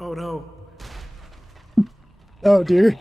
Oh no. Oh dear.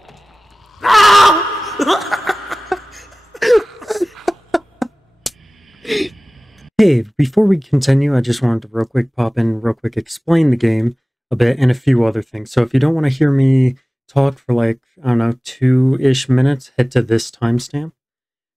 hey, before we continue, I just wanted to real quick pop in, real quick explain the game a bit and a few other things. So if you don't want to hear me talk for like, I don't know, two ish minutes, head to this timestamp.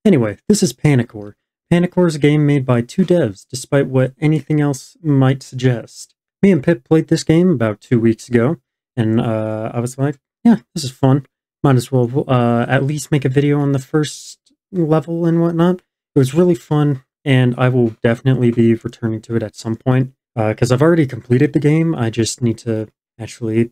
Anyway, this is Panicore. Panicore is a game made by two devs, despite what anything else might suggest. Me and Pip played this game about two weeks ago, and uh, I was like, yeah, this is fun. Might as well uh, at least make a video on the first level and whatnot. It was really fun, and I will definitely be returning to it at some point because uh, I've already completed the game. I just need to actually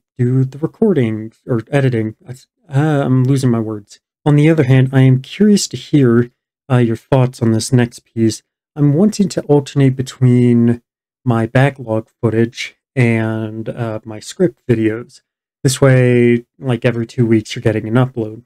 do the recording or editing. Uh, I'm losing my words. On the other hand, I am curious to hear uh, your thoughts on this next piece. I'm wanting to alternate between my backlog footage and uh, my script videos. This way, like every two weeks, you're getting an upload.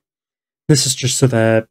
This is just so that,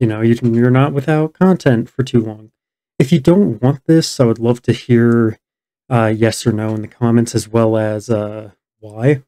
you know, you're not without content for too long. If you don't want this, I would love to hear uh, yes or no in the comments, as well as uh, why.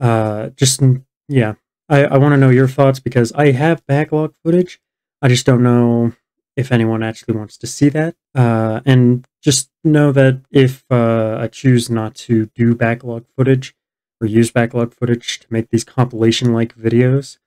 Uh, just, yeah, I, I want to know your thoughts because I have backlog footage. I just don't know if anyone actually wants to see that. Uh, and just know that if uh, I choose not to do backlog footage, or use backlog footage to make these compilation like videos,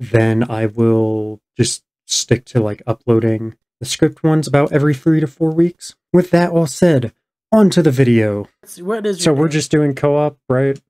then I will just stick to like uploading the script ones about every three to four weeks. With that all said, on to the video. What is so we're just doing co-op, right?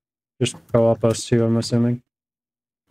Just co-op us two, I'm assuming.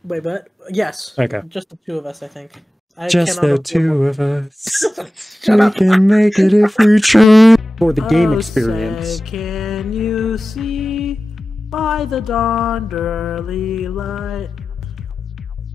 Wait, but yes. Okay. Just the two of us, I think. I just the two of us. we up. can make it if we try. For the game oh, experience. Can you see by the dawn early light.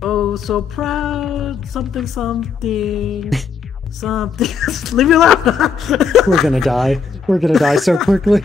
Oh, so proud, something, something, something. Leave me alone. We're gonna die. We're gonna die so quickly.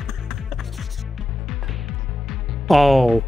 Oh.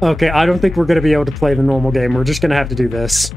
Okay, I don't think we're gonna be able to play the normal game. We're just gonna have to do this.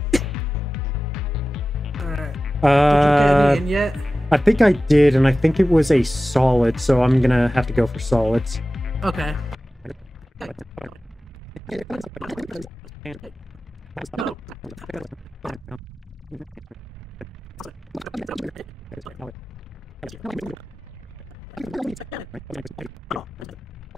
Uh, Did you get yet? I think I did, and I think it was a solid, so I'm gonna have to go for solids. Okay.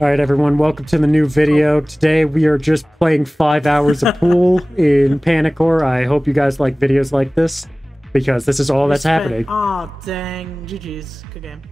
Alright everyone, welcome to the new video. Today we are just playing five hours of pool in Panicore. I hope you guys like videos like this, because this is all that's happening. Oh dang, GG's. Good game.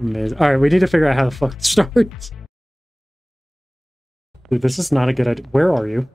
Amazing. Alright, we need to figure out how the fuck it starts. Dude, this is not a good idea. Where are you?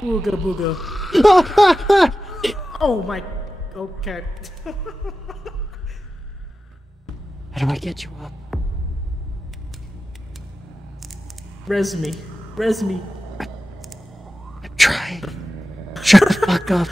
Booga booga. oh my... Okay. How do I get you up? Res me. Res me. I'm trying. Shut the fuck up.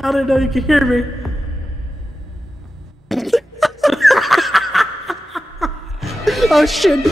I I know you can hear me? oh shit.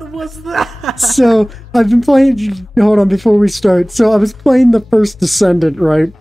What was that? So, I've been playing. Hold on, before we start. So, I was playing the first Descendant, right?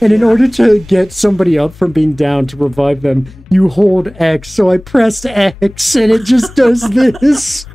And in order to get somebody up from being down to revive them, you hold X. So I pressed X and it just does this.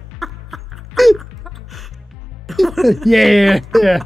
yeah, yeah.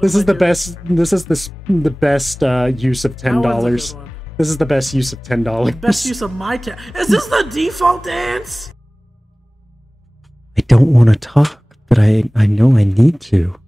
This is the best. This is the the best uh, use of ten dollars. This is the best use of ten dollars. Best use of my ten. Is this the default dance? I don't want to talk, but I I know I need to.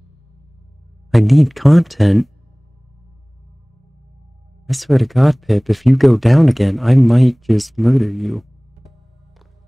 I need content. I swear to God, Pip, if you go down again, I might just murder you.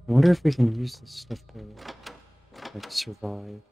I wonder if we can use this stuff to, like, survive.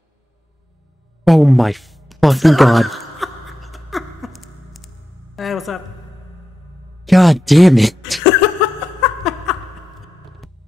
Oh my fucking god. hey, what's up? God damn it.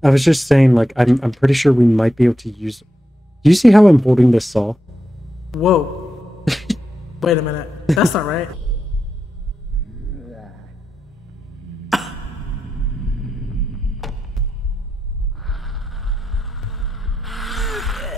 I was just saying, like, I'm, I'm pretty sure we might be able to use... Do you see how I'm holding this saw? Whoa. Wait a minute. That's not right.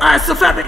I suffering.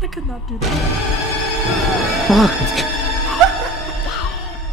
I could not do that. Fuck.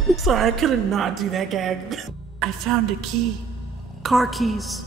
Sorry, I could not do that gag. I found a key. Car keys.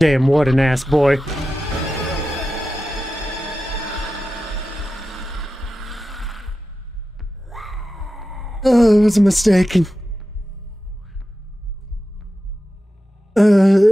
Damn, what an ass boy. Oh, it was a mistake.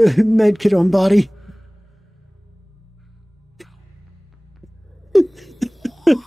medkit on body.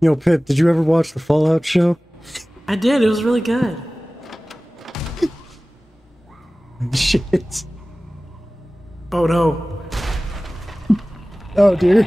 Yo, Pip, did you ever watch the Fallout show? I did. It was really good. Shit. Oh no. Oh, dear.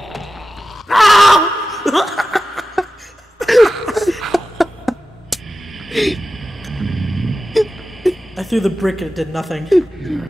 Threw the brick and it did nothing.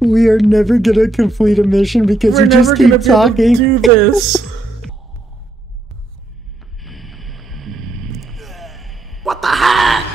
We are never gonna complete a mission because We're you never just keep gonna be able talking. to do this. what the heck?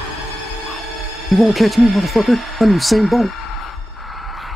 You won't catch me, motherfucker. I'm the same boat.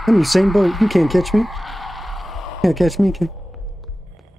I'm the same boat. You can't catch me. Can't catch me. Can't,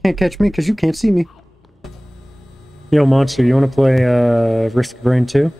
can't catch me because you can't see me. Yo, Monster, you want to play uh, Risk of Rain 2?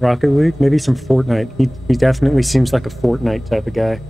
Rocket League? Maybe some Fortnite. He, he definitely seems like a Fortnite type of guy.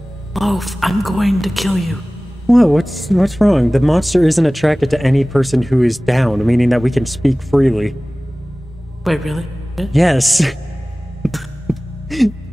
Loaf, I'm going to kill you. Whoa, what's what's wrong? The monster isn't attracted to any person who is down, meaning that we can speak freely. Wait, really? Yes.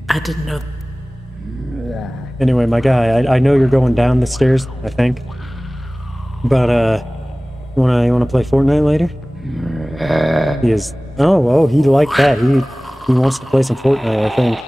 I didn't know. Anyway, my guy, I, I know you're going down the stairs, I think. But, uh, you wanna, you wanna play Fortnite later? He is, oh, oh, he liked that. He, he wants to play some Fortnite, I think.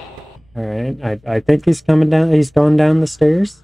Alright, I, I think he's coming down, he's going down the stairs.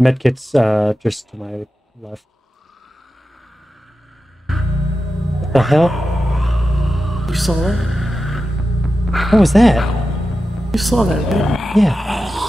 Medkit's, uh, just to my left. What the hell? You saw that? What was that? You saw that, right? Yeah.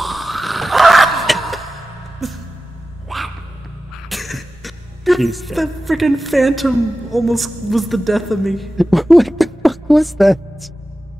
He's dead. That freaking phantom almost was the death of me. what the fuck was that?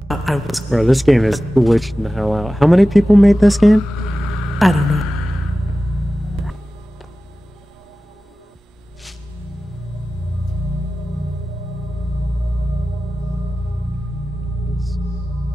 I, I was. Bro, this game is glitching the hell out. How many people made this game? I don't know.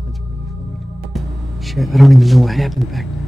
That's really funny. Shit, I don't even know what happened back there.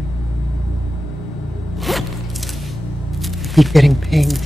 I keep getting pinged.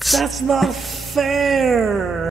Damn it. That's not fair!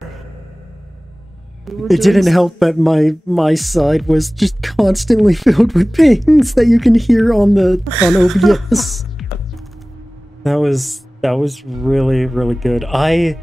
We It didn't help that my my side was just constantly filled with pings that you can hear on the on OBS. that was that was really really good. I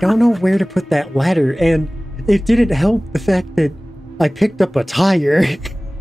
don't know where to put that ladder, and it didn't help the fact that I picked up a tire.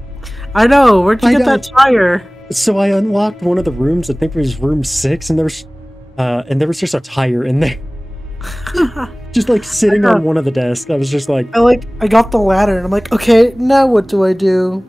I know. Where'd you I get that tire? so I unlocked one of the rooms. I think it was room six, and there was uh, and there was just a tire in there, just like sitting know. on one of the desks. I was just like, I like. I got the ladder, and I'm like, okay, now what do I do?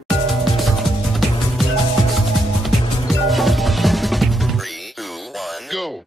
Three, two, one, go.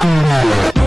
One,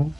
God.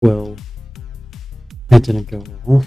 Well, that didn't go well.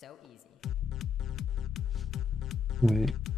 So easy. Wait.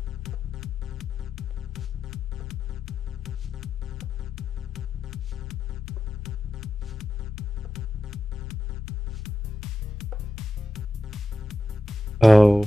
Oh.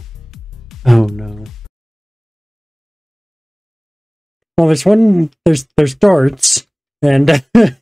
Oh no. Well, there's one. There's there's darts, and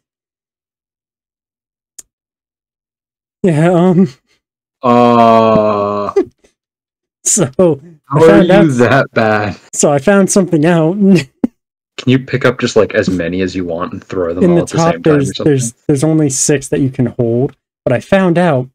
yeah. Um. Uh, So how I are you out- that bad? so I found something out. Can you pick up just like as many as you want and throw them in all the at the top same time or there's something? there's there's only six that you can hold but i found out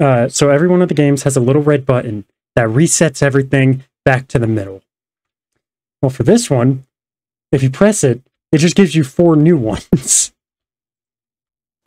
uh, so every one of the games has a little red button that resets everything back to the middle. Well for this one if you press it it just gives you four new ones.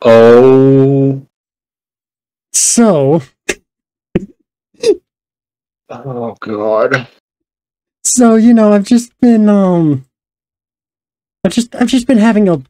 Oh, so oh god. so you know i've just been um i've just i've just been having a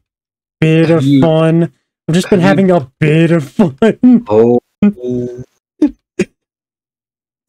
bit of fun. I've just been having a bit of fun. Oh,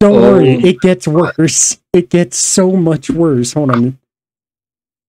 Don't worry, Oh. it gets worse. It gets so much worse. Hold on.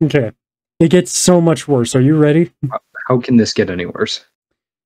Okay. It gets so much worse. Are you ready? how can this get any worse?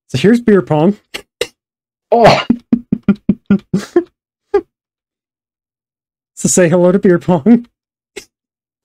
So here's beer pong. Oh, So say hello to beer pong.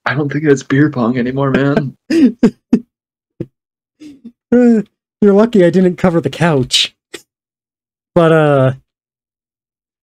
I don't think it's beer pong anymore, man. You're lucky I didn't cover the couch. But uh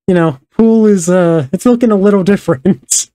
you know, pool is uh it's looking a little different.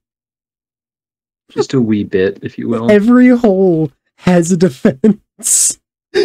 just a wee bit, if you will. Every hole has a defense.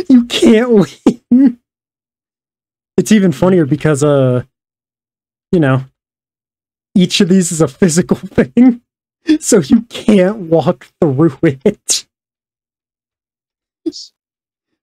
You can't win. It's even funnier because uh you know, each of these is a physical thing. So you can't walk through it.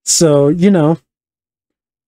So, you know,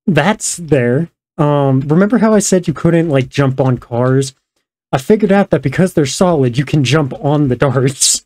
that's there. Um remember how I said you couldn't like jump on cars? I figured out that because they're solid, you can jump on the darts.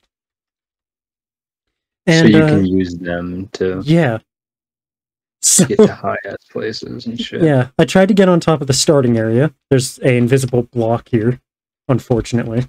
so you uh, can use them to yeah. So get to high ass places and shit. yeah, I tried to get on top of the starting area. There's a invisible block here, unfortunately.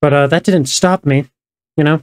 But uh that didn't stop me, you know?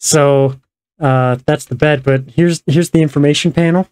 So uh that's the bed, but here's here's the information panel.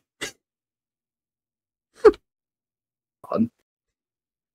Fun.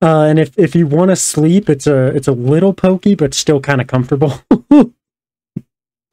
Uh and if if you want to sleep, it's a it's a little pokey but still kind of comfortable.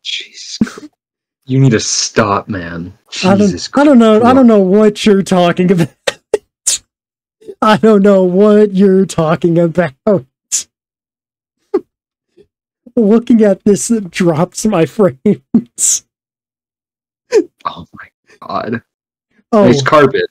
Jesus Christ. You need to stop, man. I don't, I don't know. I don't know what you're talking about. I don't know what you're talking about. Looking at this it drops my frames. Oh my god. Oh, Nice carpet.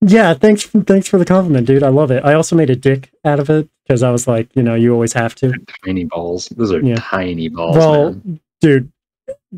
Yeah. Thanks, thanks for the compliment, dude. I love it. I also made a dick out of it because I was like, you know, you always have to. Tiny balls. Those are Yeah. tiny balls, well, man. dude,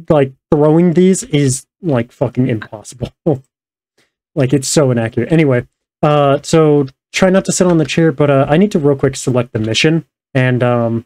like throwing these is like fucking impossible. like it's so inaccurate. Anyway, uh, so try not to sit on the chair, but uh, I need to real quick select the mission, and um,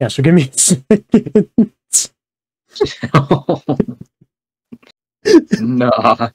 yeah. So give me a second. nah.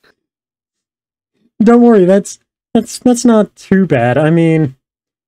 Don't worry, that's that's that's not too bad. I mean,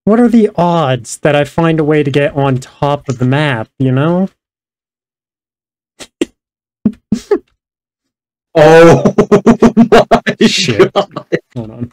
what are the odds that I find a way to get on top of the map? You know. Oh my Shit. god. Hold on.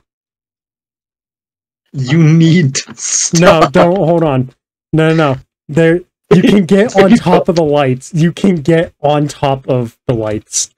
You need to No, don't hold on. No, no, no. There you can get on top of the lights. You can get on top of the lights.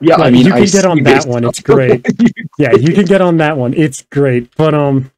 Yeah, I mean, you I can get on that one, it's great. Yeah, you can get on that one. It's great. But um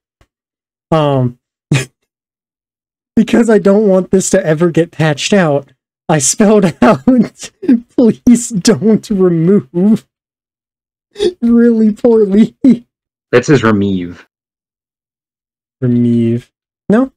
um because I don't want this to ever get patched out, I spelled out please don't remove really poorly. That says remove. Remove. No?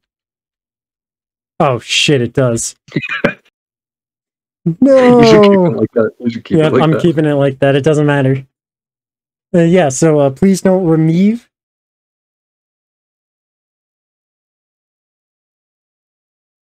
Oh shit, it does. You should keep no. it like that. You should keep Yeah, it like I'm that. keeping it like that. It doesn't matter. Uh, yeah, so uh, please don't remove